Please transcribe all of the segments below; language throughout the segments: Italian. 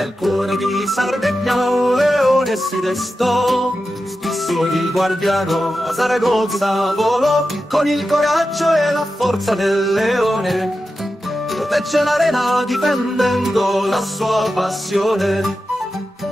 Nel cuore di Sardegna un leone si destò Spisso il guardiano a Zaragoza volò Con il coraggio e la forza del leone. Protegge l'arena difendendo la sua passione.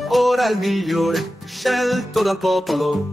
Ora è il migliore scelto dal popolo.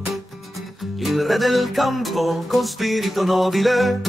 Il re del campo con spirito nobile.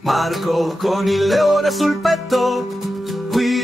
Marco con il leone sul petto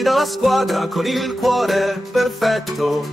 guida la squadra con il cuore perfetto.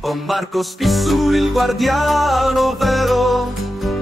O Marco Spissu il guardiano vero,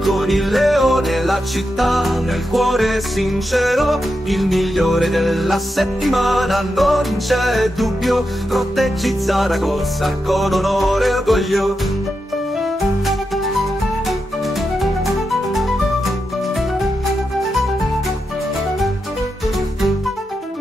con il leone la città nel cuore sincero, il migliore della settimana non c'è dubbio, proteggi Zaragoza con onore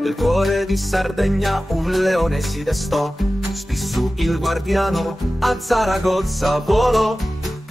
Nel cuore di Sardegna un leone si destò. Spissu il guardiano a Zaragoza volò.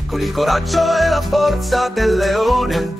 Con il coraggio e la forza del leone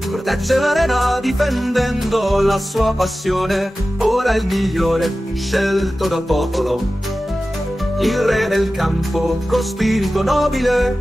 Protegge l'arena difendendo la sua passione. Ora il migliore scelto dal popolo. Il re del campo con spirito nobile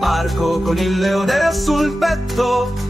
Marco con il leone sul petto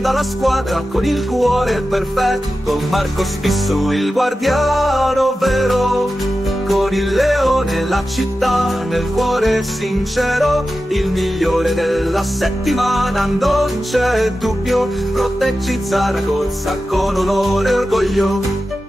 guida la squadra con il cuore perfetto. Marco Spisso il guardiano vero con il leone la città nel cuore sincero. Il migliore della settimana non c'è dubbio. Proteggi Zaragoza con onore e orgoglio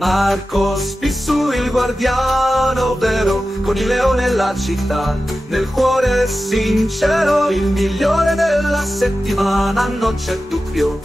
Marco Spissu il guardiano vero Con il leone la città. Nel cuore sincero Il migliore della settimana. Non c'è dubbio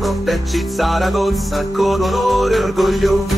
Proteggi Zaragoza con onore e orgoglio